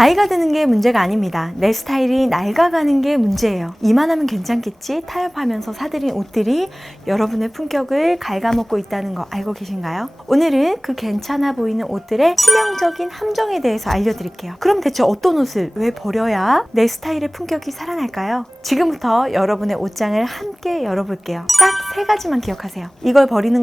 나이가 드는 게 문제가 아닙니다. 내 스타일이 낡아가는 게 문제예요. 이만하면 괜찮겠지? 타협하면서 사들인 옷들이 여러분의 품격을 갉아먹고 있다는 거 알고 계신가요? 오늘은 그 괜찮아 보이는 옷들의 치명적인 함정에 대해서 알려드릴게요. 그럼 대체 어떤 옷을 왜 버려야 내 스타일의 품격이 살아날까요? 지금부터 여러분의 옷장을 함께 열어볼게요. 딱 세 가지만 기억하세요. 이걸 버리는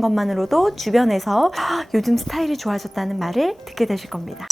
것만으로도 주변에서 "헉, 요즘 스타일이 좋아졌다는 말을 듣게 되실 겁니다.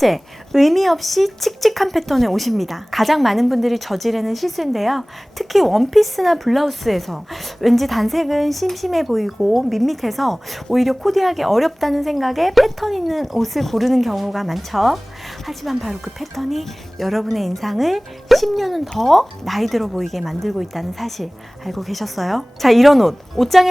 첫째, 의미 없이 칙칙한 패턴의 옷입니다. 가장 많은 분들이 저지르는 실수인데요. 특히 원피스나 블라우스에서 왠지 단색은 심심해 보이고 밋밋해서 오히려 코디하기 어렵다는 생각에 패턴 있는 옷을 고르는 경우가 많죠. 하지만 바로 그 패턴이 여러분의 인상을 10년은 더 나이 들어 보이게 만들고 있다는 사실 알고 계셨어요? 자, 이런 옷. 옷장에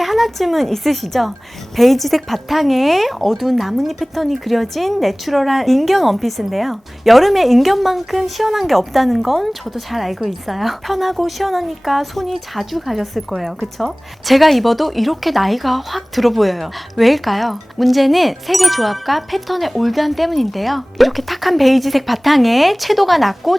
하나쯤은 있으시죠? 베이지색 바탕에 어두운 나뭇잎 패턴이 그려진 내추럴한 인견 원피스인데요. 여름에 인견만큼 시원한 게 없다는 건 저도 잘 알고 있어요. 편하고 시원하니까 손이 자주 가셨을 거예요. 그쵸? 제가 입어도 이렇게 나이가 확 들어 보여요. 왜일까요? 문제는 색의 조합과 패턴의 올드함 때문인데요. 이렇게 탁한 베이지색 바탕에 채도가 낮고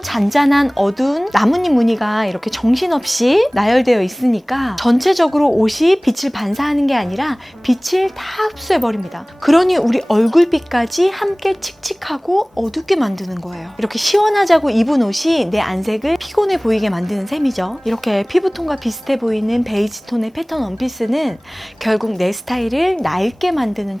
잔잔한 어두운 나뭇잎 무늬가 이렇게 정신없이 나열되어 있으니까 전체적으로 옷이 빛을 반사하는 게 아니라 빛을 다 흡수해 버립니다. 그러니 우리 얼굴빛까지 함께 칙칙하고 어둡게 만드는 거예요. 이렇게 시원하자고 입은 옷이 내 안색을 피곤해 보이게 만드는 셈이죠. 이렇게 피부톤과 비슷해 보이는 베이지 톤의 패턴 원피스는 결국 내 스타일을 낡게 만드는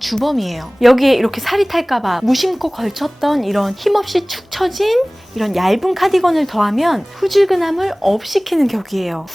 주범이에요. 여기에 이렇게 살이 탈까봐 무심코 걸쳤던 이런 힘없이 축 처진 이런 얇은 카디건을 더하면 후줄근함을 업시키는 격이에요.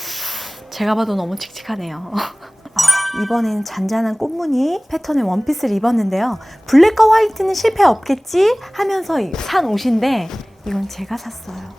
제가 봐도 너무 칙칙하네요. 아, 이번에는 잔잔한 꽃무늬 패턴의 원피스를 입었는데요. 블랙과 화이트는 실패 없겠지 하면서 산 옷인데 이건 제가 샀어요.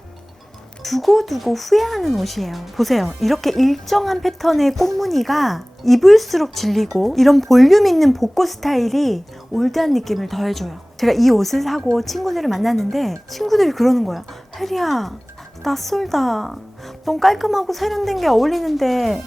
두고두고 후회하는 옷이에요. 보세요. 이렇게 일정한 패턴의 꽃무늬가 입을수록 질리고 이런 볼륨 있는 복고 스타일이 올드한 느낌을 더해줘요. 제가 이 옷을 사고 친구들을 만났는데 친구들이 그러는 거야. 혜리야, 낯설다. 넌 깔끔하고 세련된 게 어울리는데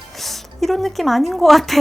이런 느낌 아닌 것 같아.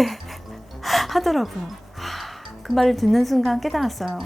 하더라고요. 하, 그 말을 듣는 순간 깨달았어요.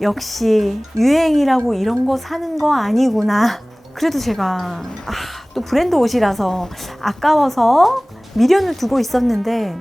역시 유행이라고 이런 거 사는 거 아니구나. 그래도 제가 아, 또 브랜드 옷이라서 아까워서 미련을 두고 있었는데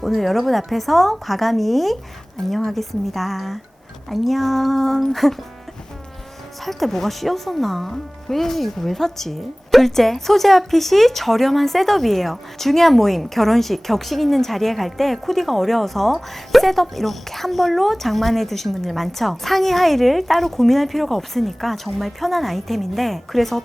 오늘 여러분 앞에서 과감히 안녕하겠습니다. 안녕. 살 때 뭐가 씌었었나? 왜 이거 왜 샀지? 둘째, 소재와 핏이 저렴한 셋업이에요. 중요한 모임, 결혼식, 격식 있는 자리에 갈 때 코디가 어려워서 셋업 이렇게 한 벌로 장만해 두신 분들 많죠. 상의 하의를 따로 고민할 필요가 없으니까 정말 편한 아이템인데 그래서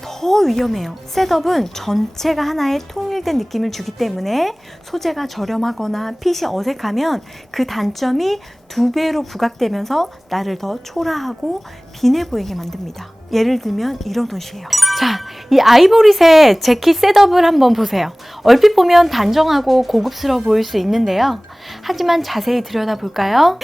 더 위험해요. 셋업은 전체가 하나의 통일된 느낌을 주기 때문에 소재가 저렴하거나 핏이 어색하면 그 단점이 두 배로 부각되면서 나를 더 초라하고 빈해 보이게 만듭니다. 예를 들면 이런 옷이에요. 자, 이 아이보리색 재킷 셋업을 한번 보세요. 얼핏 보면 단정하고 고급스러워 보일 수 있는데요. 하지만 자세히 들여다볼까요?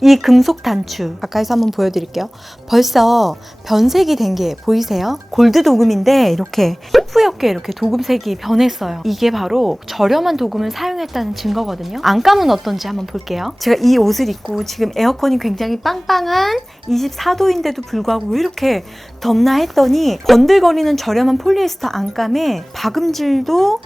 이 금속 단추 가까이서 한번 보여드릴게요. 벌써 변색이 된 게 보이세요? 골드 도금인데 이렇게 뿌옇게 이렇게 도금색이 변했어요. 이게 바로 저렴한 도금을 사용했다는 증거거든요. 안감은 어떤지 한번 볼게요. 제가 이 옷을 입고 지금 에어컨이 굉장히 빵빵한 24도인데도 불구하고 왜 이렇게 덥나 했더니 번들거리는 저렴한 폴 리에스터 안감에 박음질도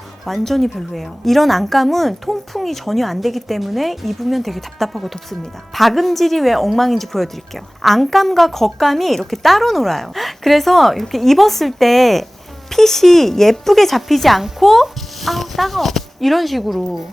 완전히 별로예요. 이런 안감은 통풍이 전혀 안 되기 때문에 입으면 되게 답답하고 덥습니다. 박음질이 왜 엉망인지 보여드릴게요. 안감과 겉감이 이렇게 따로 놀아요. 그래서 이렇게 입었을 때 핏이 예쁘게 잡히지 않고 아우 따가워 이런 식으로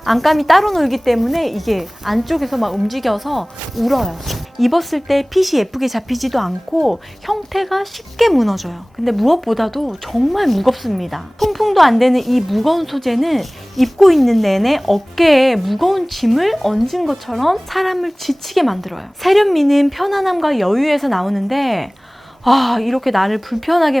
안감이 따로 놀기 때문에 이게 안쪽에서 막 움직여서 울어요. 입었을 때 핏이 예쁘게 잡히지도 않고 형태가 쉽게 무너져요. 근데 무엇보다도 정말 무겁습니다. 통풍도 안 되는 이 무거운 소재는 입고 있는 내내 어깨에 무거운 짐을 얹은 것처럼 사람을 지치게 만들어요. 세련미는 편안함과 여유에서 나오는데 아, 이렇게 나를 불편하게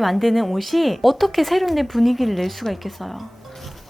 만드는 옷이 어떻게 세련된 분위기를 낼 수가 있겠어요.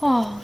아,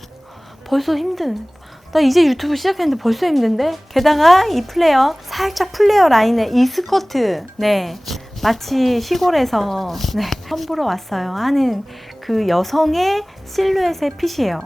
벌써 힘든. 나 이제 유튜브 시작했는데 벌써 힘든데? 게다가 이 플레어, 살짝 플레어 라인의 이 스커트, 네. 마치 시골에서, 네. 선보러 왔어요. 하는 그 여성의 실루엣의 핏이에요.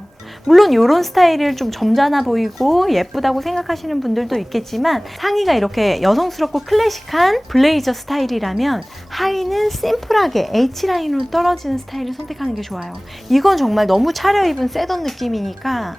물론 이런 스타일을 좀 점잖아 보이고 예쁘다고 생각하시는 분들도 있겠지만 상의가 이렇게 여성스럽고 클래식한 블레이저 스타일이라면 하의는 심플하게 H라인으로 떨어지는 스타일을 선택하는 게 좋아요. 이건 정말 너무 차려입은 셋업 느낌이니까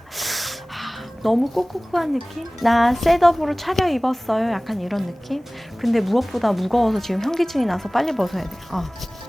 너무 꾹꾹한 느낌? 나 셋업으로 차려 입었어요. 약간 이런 느낌? 근데 무엇보다 무거워서 지금 현기증이 나서 빨리 벗어야 돼요. 어.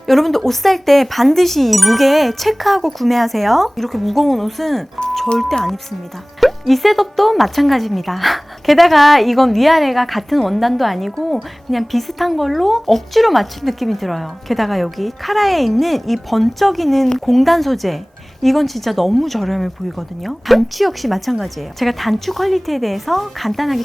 여러분들 옷 살 때 반드시 이 무게 체크하고 구매하세요. 이렇게 무거운 옷은 절대 안 입습니다. 이 셋업도 마찬가지입니다. 게다가 이건 위아래가 같은 원단도 아니고 그냥 비슷한 걸로 억지로 맞춘 느낌이 들어요. 게다가 여기 카라에 있는 이 번쩍이는 공단 소재 이건 진짜 너무 저렴해 보이거든요. 단추 역시 마찬가지예요. 제가 단추 퀄리티에 대해서 간단하게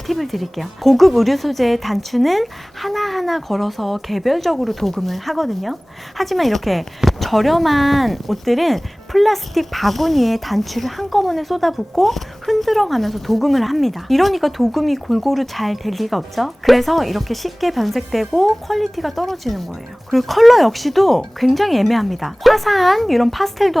팁을 드릴게요. 고급 의류 소재의 단추는 하나하나 걸어서 개별적으로 도금을 하거든요. 하지만 이렇게 저렴한 옷들은 플라스틱 바구니에 단추를 한꺼번에 쏟아붓고 흔들어가면서 도금을 합니다. 이러니까 도금이 골고루 잘 될 리가 없죠. 그래서 이렇게 쉽게 변색되고 퀄리티가 떨어지는 거예요. 그리고 컬러 역시도 굉장히 애매합니다. 화사한 이런 파스텔도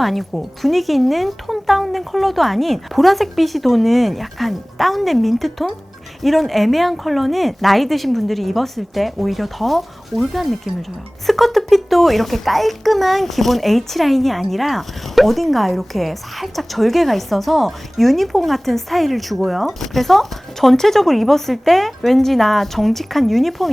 아니고 분위기 있는 톤 다운된 컬러도 아닌 보라색 빛이 도는 약간 다운된 민트톤? 이런 애매한 컬러는 나이 드신 분들이 입었을 때 오히려 더 올드한 느낌을 줘요. 스커트 핏도 이렇게 깔끔한 기본 H라인이 아니라 어딘가 이렇게 살짝 절개가 있어서 유니폼 같은 스타일을 주고요. 그래서 전체적으로 입었을 때 왠지 나 정직한 유니폼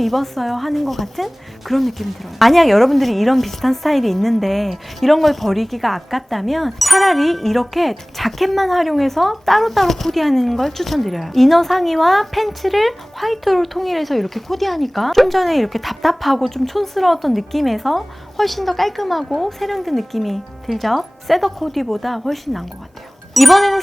입었어요 하는 것 같은 그런 느낌이 들어요. 만약 여러분들이 이런 비슷한 스타일이 있는데 이런 걸 버리기가 아깝다면 차라리 이렇게 자켓만 활용해서 따로따로 코디하는 걸 추천드려요. 이너 상의와 팬츠를 화이트로 통일해서 이렇게 코디하니까 좀 전에 이렇게 답답하고 좀 촌스러웠던 느낌에서 훨씬 더 깔끔하고 세련된 느낌이 들죠? 셋업 코디보다 훨씬 나은 것 같아요. 이번에는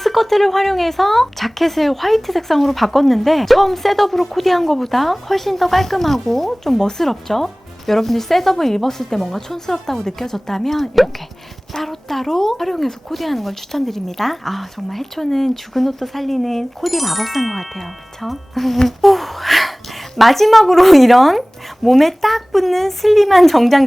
스커트를 활용해서 자켓을 화이트 색상으로 바꿨는데 처음 셋업으로 코디한 것보다 훨씬 더 깔끔하고 좀 멋스럽죠? 여러분들이 셋업을 입었을 때 뭔가 촌스럽다고 느껴졌다면 이렇게 따로따로 활용해서 코디하는 걸 추천드립니다. 아 정말 해초는 죽은 옷도 살리는 코디 마법사인 것 같아요. 그쵸? 마지막으로 이런 몸에 딱 붙는 슬림한 정장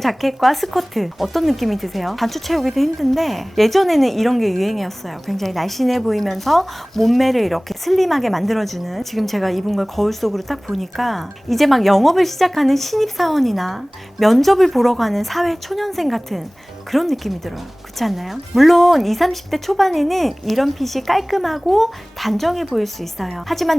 자켓과 스커트 어떤 느낌이 드세요? 단추 채우기도 힘든데 예전에는 이런 게 유행이었어요. 굉장히 날씬해 보이면서 몸매를 이렇게 슬림하게 만들어주는 지금 제가 입은 걸 거울 속으로 딱 보니까 이제 막 영업을 시작하는 신입사원이나 면접을 보러 가는 사회 초년생 같은 그런 느낌이 들어요. 그렇지 않나요? 물론 20, 30대 초반에는 이런 핏이 깔끔하고 단정해 보일 수 있어요. 하지만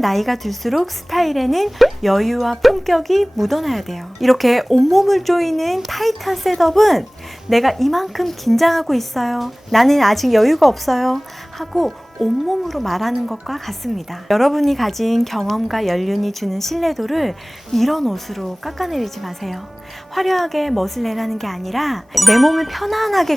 나이가 들수록 스타일에는 여유와 품격이 묻어나야 돼요. 이렇게 온몸을 조이는 타이트한 셋업은 내가 이만큼 긴장하고 있어요. 나는 아직 여유가 없어요. 하고 온몸으로 말하는 것과 같습니다. 여러분이 가진 경험과 연륜이 주는 신뢰도를 이런 옷으로 깎아내리지 마세요. 화려하게 멋을 내라는 게 아니라 내 몸을 편안하게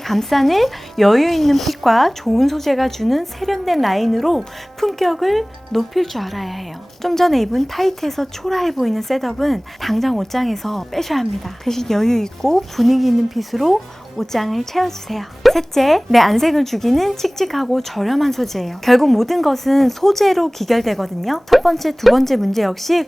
감싸는 여유 있는 핏과 좋은 소재가 주는 세련된 라인으로 품격을 높일 줄 알아야 해요. 좀 전에 입은 타이트해서 초라해 보이는 셋업은 당장 옷장에서 빼셔야 합니다. 대신 여유 있고 분위기 있는 핏으로 옷장을 채워주세요. 셋째, 내 안색을 죽이는 칙칙하고 저렴한 소재예요. 결국 모든 것은 소재로 기결되거든요. 첫 번째, 두 번째 문제 역시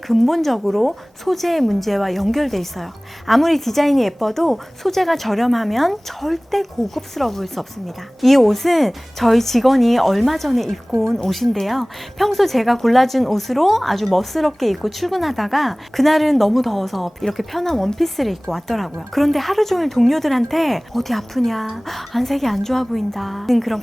근본적으로 소재의 문제와 연결돼 있어요. 아무리 디자인이 예뻐도 소재가 저렴하면 절대 고급스러워 보일 수 없습니다. 이 옷은 저희 직원이 얼마 전에 입고 온 옷인데요. 평소 제가 골라준 옷으로 아주 멋스럽게 입고 출근하다가 그날은 너무 더워서 이렇게 편한 원피스를 입고 왔더라고요. 그런데 하루 종일 동료들한테 어디 아프냐, 안색 이안 좋아 보인다. 그런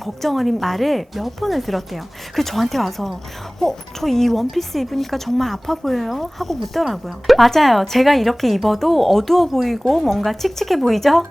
걱정 어린 말을 몇 번을 들었대요. 그래서 저한테 와서 어, 저 이 원피스 입으니까 정말 아파 보여요? 하고 묻더라고요. 맞아요. 제가 이렇게 입어도 어두워 보이고 뭔가 칙칙해 보이죠?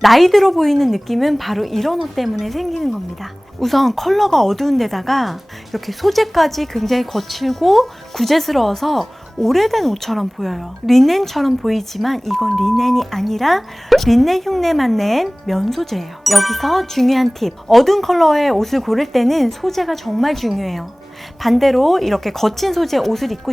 나이 들어 보이는 느낌은 바로 이런 옷 때문에 생기는 겁니다. 우선 컬러가 어두운 데다가 이렇게 소재까지 굉장히 거칠고 구제스러워서 오래된 옷처럼 보여요. 리넨처럼 보이지만 이건 리넨이 아니라 린넨 흉내만 낸 면 소재예요. 여기서 중요한 팁. 어두운 컬러의 옷을 고를 때는 소재가 정말 중요해요. 반대로 이렇게 거친 소재의 옷을 입고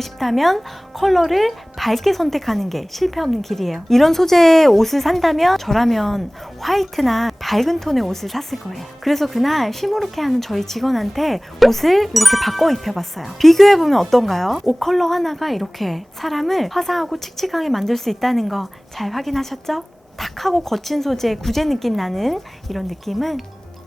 싶다면 컬러를 밝게 선택하는 게 실패 없는 길이에요. 이런 소재의 옷을 산다면 저라면 화이트나 밝은 톤의 옷을 샀을 거예요. 그래서 그날 시무룩해 하는 저희 직원한테 옷을 이렇게 바꿔 입혀봤어요. 비교해보면 어떤가요? 옷 컬러 하나가 이렇게 사람을 화사하고 칙칙하게 만들 수 있다는 거 잘 확인하셨죠? 탁하고 거친 소재 구제 느낌 나는 이런 느낌은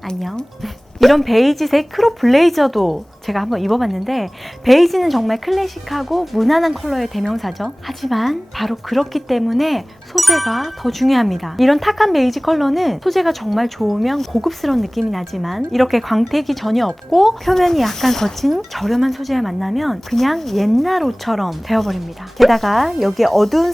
안녕. 이런 베이지색 크롭 블레이저도 제가 한번 입어봤는데 베이지는 정말 클래식하고 무난한 컬러의 대명사죠. 하지만 바로 그렇기 때문에 소재가 더 중요합니다. 이런 탁한 베이지 컬러는 소재가 정말 좋으면 고급스러운 느낌이 나지만 이렇게 광택이 전혀 없고 표면이 약간 거친 저렴한 소재와 만나면 그냥 옛날 옷처럼 되어버립니다. 게다가 여기에 어두운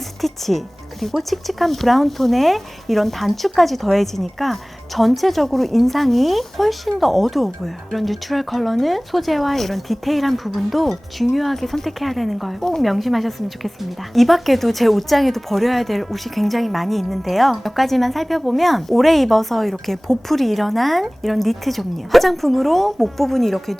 스티치 그리고 칙칙한 브라운 톤에 이런 단추까지 더해지니까 전체적으로 인상이 훨씬 더 어두워 보여요. 이런 뉴트럴 컬러는 소재와 이런 디테일한 부분도 중요하게 선택해야 되는 걸 꼭 명심하셨으면 좋겠습니다. 이 밖에도 제 옷장에도 버려야 될 옷이 굉장히 많이 있는데요. 몇 가지만 살펴보면 오래 입어서 이렇게 보풀이 일어난 이런 니트 종류, 화장품으로 목 부분이 이렇게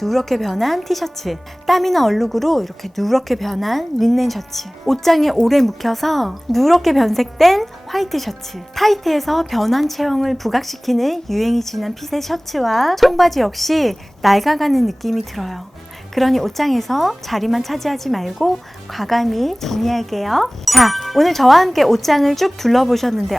누렇게 변한 티셔츠, 땀이나 얼룩으로 이렇게 누렇게 변한 린넨 셔츠, 옷장에 오래 묵혀서 누렇게 변색된 화이트 셔츠, 타이트해서 변환 체형을 부각시키는 유행이 지난 핏의 셔츠와 청바지 역시 낡아가는 느낌이 들어요. 그러니 옷장에서 자리만 차지하지 말고 과감히 정리할게요. 자, 오늘 저와 함께 옷장을 쭉 둘러보셨는데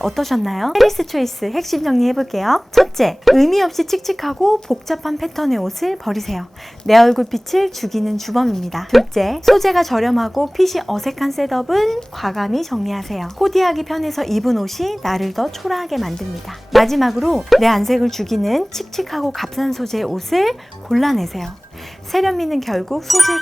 어떠셨나요? 페리스 초이스 핵심 정리해볼게요. 첫째, 의미 없이 칙칙하고 복잡한 패턴의 옷을 버리세요. 내 얼굴 빛을 죽이는 주범입니다. 둘째, 소재가 저렴하고 핏이 어색한 셋업은 과감히 정리하세요. 코디하기 편해서 입은 옷이 나를 더 초라하게 만듭니다. 마지막으로 내 안색을 죽이는 칙칙하고 값싼 소재의 옷을 골라내세요. 세련미는 결국 소재의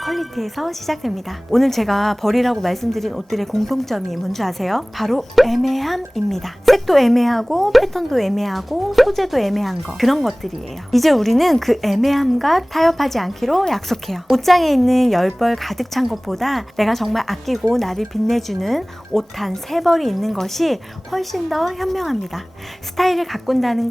퀄리티에서 시작됩니다. 오늘 제가 버리라고 말씀드린 옷들의 공통점이 뭔지 아세요? 바로 애매함입니다. 색도 애매하고 패턴도 애매하고 소재도 애매한 거 그런 것들이에요. 이제 우리는 그 애매함과 타협하지 않기로 약속해요. 옷장에 있는 열벌 가득 찬 것보다 내가 정말 아끼고 나를 빛내주는 옷 단 세 벌이 있는 것이 훨씬 더 현명합니다. 스타일을 가꾼다는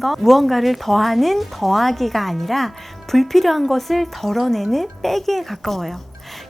거 무언가를 더하는 더하기가 아니라 불필요한 것을 덜어내는 빼기에 가까워요.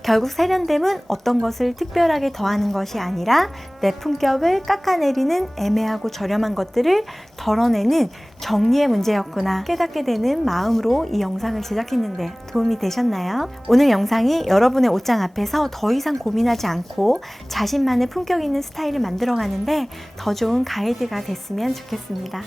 결국 세련됨은 어떤 것을 특별하게 더하는 것이 아니라 내 품격을 깎아내리는 애매하고 저렴한 것들을 덜어내는 정리의 문제였구나 깨닫게 되는 마음으로 이 영상을 제작했는데 도움이 되셨나요? 오늘 영상이 여러분의 옷장 앞에서 더 이상 고민하지 않고 자신만의 품격 있는 스타일을 만들어 가는데 더 좋은 가이드가 됐으면 좋겠습니다.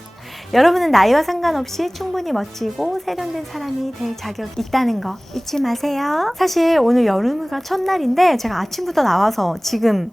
여러분은 나이와 상관없이 충분히 멋지고 세련된 사람이 될 자격이 있다는 거 잊지 마세요. 사실 오늘 여름휴가 첫날인데 제가 아침부터 나와서 지금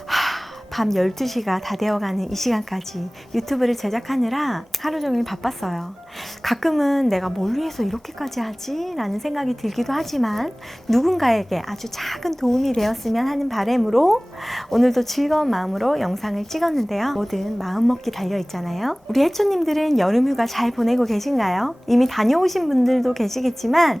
하, 밤 12시가 다 되어가는 이 시간까지 유튜브를 제작하느라 하루 종일 바빴어요. 가끔은 내가 뭘 위해서 이렇게까지 하지? 라는 생각이 들기도 하지만 누군가에게 아주 작은 도움이 되었으면 하는 바람으로 오늘도 즐거운 마음으로 영상을 찍었는데요. 뭐든 마음먹기 달려있잖아요. 우리 해초님들은 여름휴가 잘 보내고 계신가요? 이미 다녀오신 분들도 계시겠지만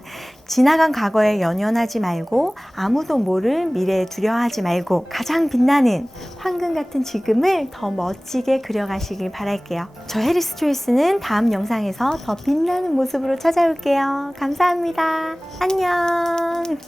지나간 과거에 연연하지 말고 아무도 모를 미래에 두려워하지 말고 가장 빛나는 황금 풍경 같은 지금을 더 멋지게 그려가시길 바랄게요. 저 해리스 초이스는 다음 영상에서 더 빛나는 모습으로 찾아올게요. 감사합니다. 안녕!